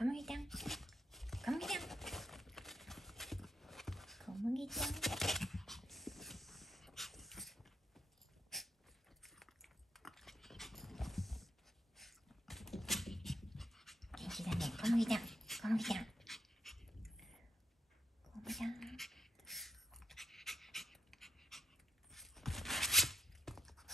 小麦ちゃん。小麦ちゃん。小麦ちゃん。元気だね。小麦ちゃん。小麦ちゃん。小麦ちゃん。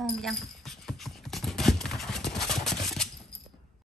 嗯，别讲。